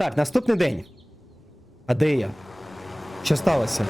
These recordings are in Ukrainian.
Так, наступний день. А де я? Що сталося?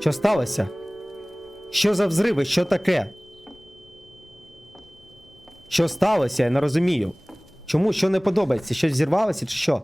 Що сталося? Що за взриви? Що таке? Що сталося? Я не розумію. Чому що не подобається? Щось зірвалося чи що?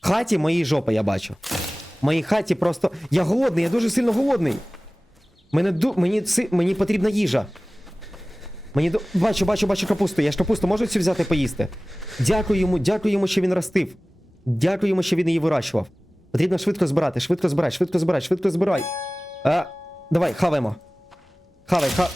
В хаті моїй жопа я бачу. В моїй хаті просто. Я голодний, я дуже сильно голодний. Мене ду... мені, мені потрібна їжа. Мені до... Бачу, бачу, бачу капусту. Я ж капусту можу цю взяти поїсти. Дякую йому, дякую йому, що він ростив. Дякую йому, що він її вирощував. Потрібно швидко збирати, швидко збирай, швидко збирай, швидко збирай. А, давай, хаваємо. Хавай, ха.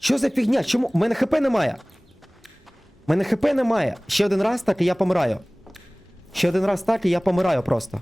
Що за фігня? Чому? У мене хп немає. У мене хп немає. Ще один раз так і я помираю. Ще один раз так і я помираю просто.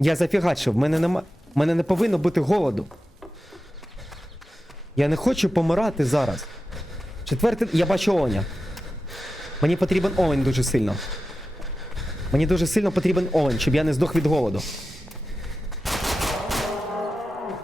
Я зафігачив, мене нема. Мене не повинно бути голоду. Я не хочу помирати зараз. Четвертий. Я бачу оленя. Мені потрібен олень дуже сильно. Мені дуже сильно потрібен олень, щоб я не здох від голоду.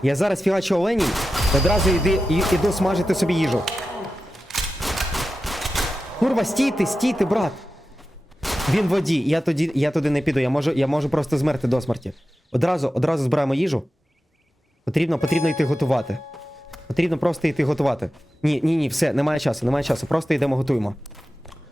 Я зараз фігачу оленій, одразу йди, іду смажити собі їжу. Курва, стійте, стійте, брат. Він в воді. Я тоді, я туди не піду. Я можу, я можу просто змерти до смерті. Одразу, одразу збираємо їжу. Потрібно, потрібно йти готувати. Потрібно просто йти готувати. Ні, ні, ні, все, немає часу, немає часу. Просто йдемо готуємо.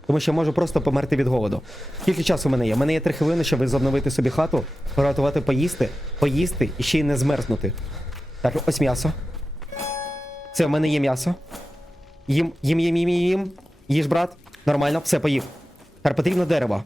Тому що я можу просто померти від голоду. Скільки часу в мене є? У мене є три хвилини, щоб обновити собі хату, приготувати поїсти, поїсти і ще й не змерзнути. Так, ось м'ясо. Це в мене є м'ясо. Їм, їм, їм, їм, їм. Їж, брат. Нормально, все, поїв. Тепер потрібно дерево.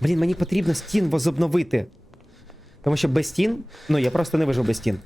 Блін, мені потрібно стін возобновити. Тому що без стін, ну я просто не вижив без стін.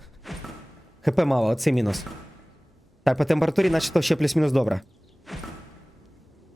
ХП мало, оце мінус. Так, по температурі, начебто ще плюс-мінус добре.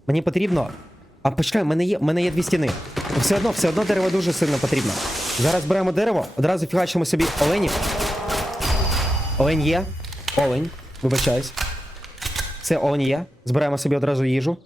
Мені потрібно. А почекай, в мене є, в мене є дві стіни. Все одно, все одно дерево дуже сильно потрібно. Зараз беремо дерево, одразу фігачимо собі оленів. Олень є. Олень. Вибачаюсь. Це олень є. Збираємо собі одразу їжу.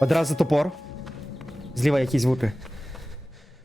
Одразу топор. Зліва якісь звуки.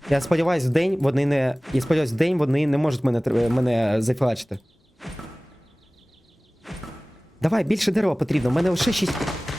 Я сподіваюсь, в день вони не. Я сподіваюсь, в день вони не можуть мене, мене зафігачити. Давай, більше дерева потрібно. У мене лише 6.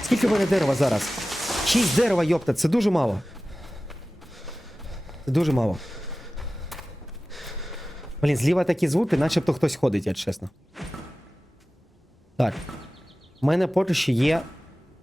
Скільки в мене дерева зараз? 6 дерева, йопта, це дуже мало. Це дуже мало. Блін, зліва такі звуки, начебто хтось ходить, я чесно. Так. У мене поки що є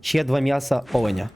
ще два м'яса оленя.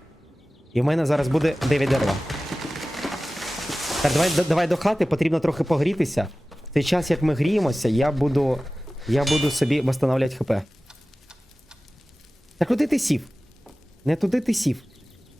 І в мене зараз буде 9 дерева. Так, давай, давай до хати, потрібно трохи погрітися. В цей час, як ми гріємося, я буду. Я буду собі восстанавливати хп. Так куди ти сів? Не туди ти сів.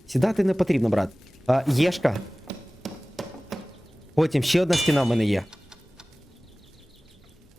Сідати не потрібно, брат. А, єшка. Потім ще одна стіна в мене є.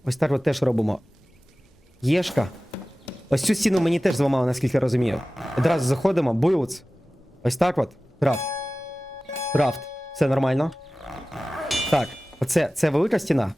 Ось так от теж робимо. Єшка. Ось цю стіну мені теж зламали, наскільки я розумію. Одразу заходимо, буйлц. Ось так от. Крафт. Крафт. Все нормально. Так, оце це велика стіна.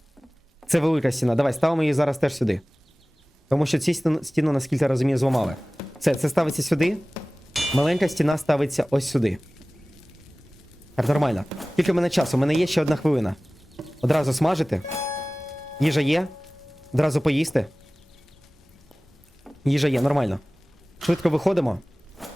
Це велика стіна. Давай, ставимо її зараз теж сюди. Тому що ці стіну, наскільки я розумію, зламали. Це, це ставиться сюди. Маленька стіна ставиться ось сюди. Так, нормально. Тільки в мене часу, у мене є ще одна хвилина. Одразу смажити. Їжа є. Одразу поїсти. Їжа є, нормально. Швидко виходимо.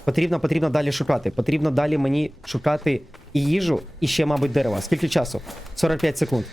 Потрібно, потрібно далі шукати. Потрібно далі мені шукати і їжу, і ще, мабуть, дерева. Скільки часу? 45 секунд.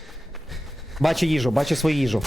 Бачу їжу, бачу свою їжу.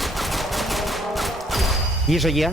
Їжа є.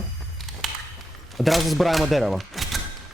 Одразу збираємо дерево.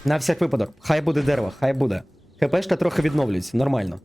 На всяк випадок. Хай буде дерево, хай буде. ХПшка трохи відновлюється, нормально.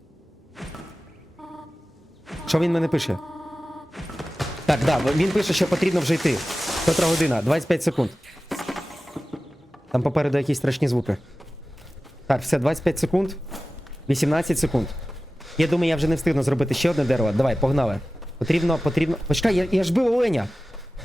Що він мене пише? Так, да, він пише, що потрібно вже йти. Котра година, 25 секунд. Там попереду якісь страшні звуки. Так, все, 25 секунд. 18 секунд. Я думаю, я вже не встигну зробити ще одне дерево. Давай, погнали. Потрібно, потрібно. Почекай, я, я ж бив оленя.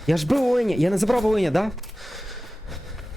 Я ж бив оленя. Я не забрав оленя, да?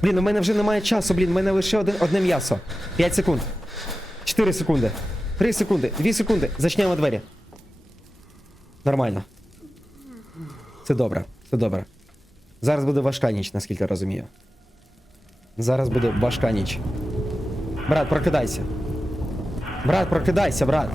Блін, у мене вже немає часу, блін, у мене лише один, одне м'ясо. 5 секунд. 4 секунди. 3 секунди. 2 секунди. Зачнемо двері. Нормально. Це добре, це добре. Зараз буде важка ніч, наскільки я розумію. Зараз буде важка ніч. Брат, прокидайся. Брат, прокидайся, брат.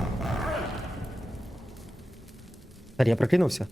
Я прокинувся.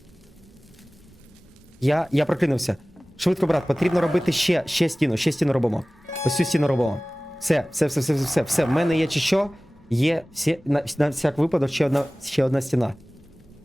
Я, я прокинувся. Швидко, брат, потрібно робити ще, ще стіну, ще стіну робимо. Ось цю стіну робимо. Все, все, все, все, все, все, все. В мене є чи що? Є всі, на, на всяк випадок ще одна, ще одна стіна.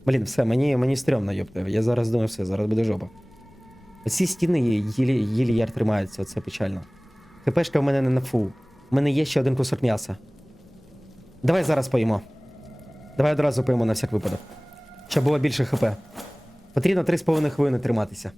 Блін, все, мені, мені стрьомно, йопте. Я зараз думаю, все, зараз буде жопа. Оці стіни їлі, їлі яр тримаються, це печально. ХПшка в мене не на фул. У мене є ще один кусок м'яса. Давай зараз поїмо. Давай одразу поїмо на всяк випадок. Щоб було більше ХП. Потрібно 3,5 хвилини триматися.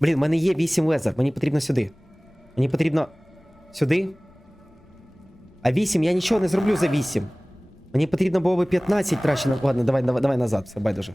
Блін, в мене є 8 лезер, мені потрібно сюди. Мені потрібно сюди. А 8 я нічого не зроблю за 8. Мені потрібно було би 15 краще. Ладно, давай, давай, давай назад, все, байдуже.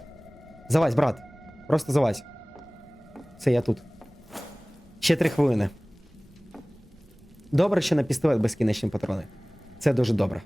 Залазь, брат. Просто залазь. Все, я тут. Ще 3 хвилини. Добре, що на пістолет безкінечні патрони. Це дуже добре.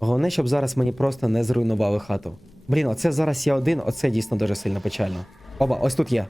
Головне, щоб зараз мені просто не зруйнували хату. Блін, оце зараз я один, оце дійсно дуже сильно печально. Оба, ось тут є.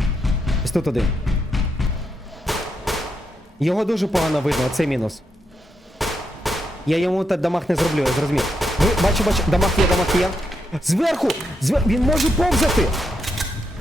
Ось тут один. Його дуже погано видно, оце мінус. Я йому та дамаг не зроблю, я зрозумів. Ви, бачу, бачу, дамаг є, дамаг є. Зверху! Звер... Він може повзати!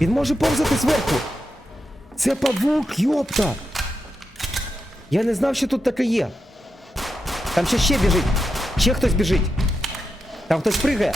Він може повзати зверху! Це павук, йопта! Я не знав, що тут таке є. Там ще ще біжить. Ще хтось біжить. Там хтось пригає.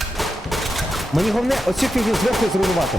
Мені головне оцю фігню зверху зруйнувати.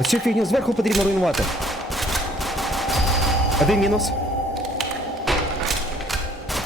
Оцю фігню зверху потрібно руйнувати. Один мінус.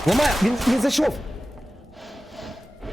Ламає! Він, він зайшов!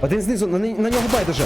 Один знизу, на, на нього байдуже.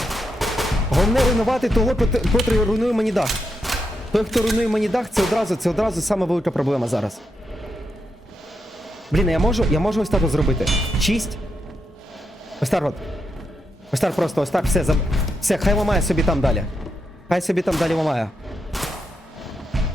Головне руйнувати того, котрий руйнує мені дах. Той, хто руйнує мені дах, це одразу, це одразу сама велика проблема зараз. Блін, я можу, я можу ось так зробити. Чисть. Ось так от. Ось так просто, ось все, заб... все, хай ламає собі там далі. Хай собі там далі ламає.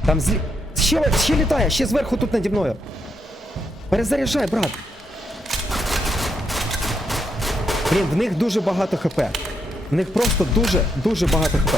Там злі... Ще, ще літає, ще зверху тут наді мною. Перезаряджай, брат. Блін, в них дуже багато хп. В них просто дуже, дуже багато хп.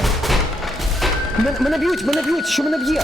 Мене, мене б'ють, мене б'ють, що мене б'є?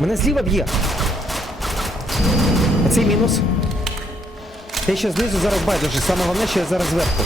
Мене зліва б'є. Цей мінус. Те, що знизу зараз байдуже. Саме головне, що я зараз зверху.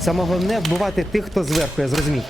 Саме головне вбивати тих, хто зверху, я зрозумів.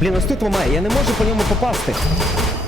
Блін, ось тут ламає, я не можу по ньому попасти.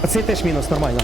А цей теж мінус, нормально.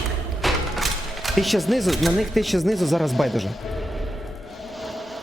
Ті, що знизу, на них те, що знизу зараз байдуже.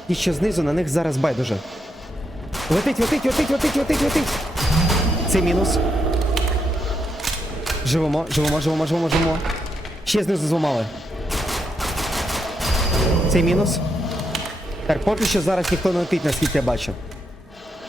Ті, що знизу, на них зараз байдуже. Летить, летить, летить, летить, летить, летить. Це мінус. Живемо, живемо, живемо, живемо, живемо. Ще знизу зламали. Цей мінус. Так, поки що зараз ніхто не летить, наскільки я бачу.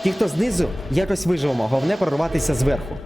Ті, хто знизу, якось виживемо. Головне прорватися зверху.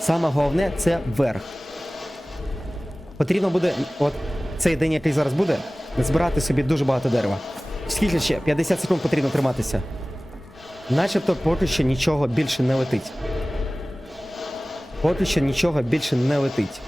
Саме головне це вверх. Потрібно буде, от цей день, який зараз буде, збирати собі дуже багато дерева. Скільки ще? 50 секунд потрібно триматися. Начебто поки що нічого більше не летить. Поки що нічого більше не летить.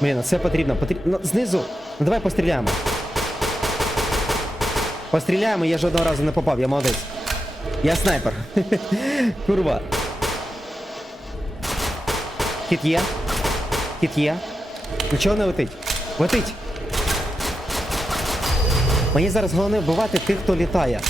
Блін, це потрібно. Потрібно. Ну, знизу. Ну давай постріляємо. Постріляємо, я жодного разу не попав, я молодець. Я снайпер. Курва. Хіт є. Хіт є. Нічого не летить. Летить. Мені зараз головне вбивати тих, хто літає.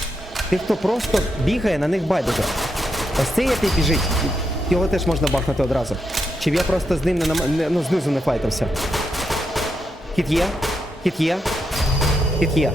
Тих, хто просто бігає, на них байдуже. Ось цей який біжить. Його теж можна бахнути одразу. Чи я просто з ним не, нам- не ну, знизу не файтався. Хіт є. Хіт є. Хіт є.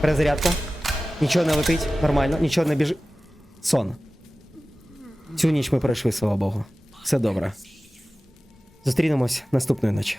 Перезарядка. Нічого не летить. Нормально. Нічого не біжить. Сон. Цю ніч ми пройшли, слава Богу. Все добре. Зустрінемось наступної ночі.